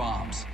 bombs.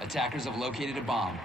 Attackers have located a bomb.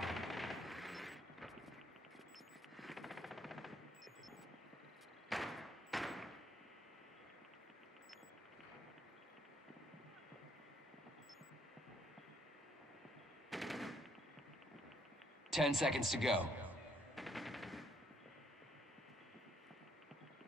Ten seconds to go.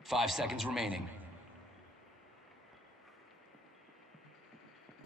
Five seconds remaining.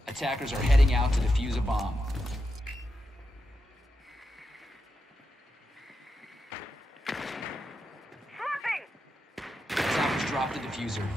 Attackers are heading out to defuse a bomb. Swapping! Attackers dropped the diffuser.